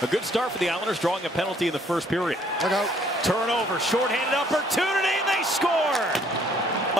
A good start for the Islanders, drawing a penalty in the first period. Look out. Turnover, shorthanded opportunity, and they score!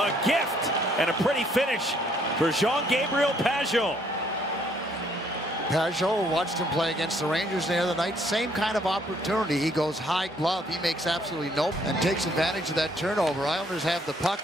A gift and a pretty finish for Jean-Gabriel Pageau. Pageau watched him play against the Rangers the other night. Same kind of opportunity. He goes high glove. He makes absolutely no and takes advantage of that turnover. Islanders have the puck.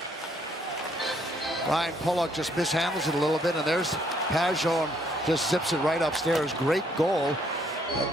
Ryan Pulock just mishandles it a little bit, and there's Pageau and just zips it right upstairs. Great goal.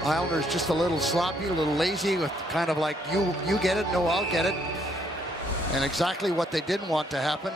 Islanders just a little sloppy, a little lazy, with kind of like you you get it, no, I'll get it. And exactly what they didn't want to happen.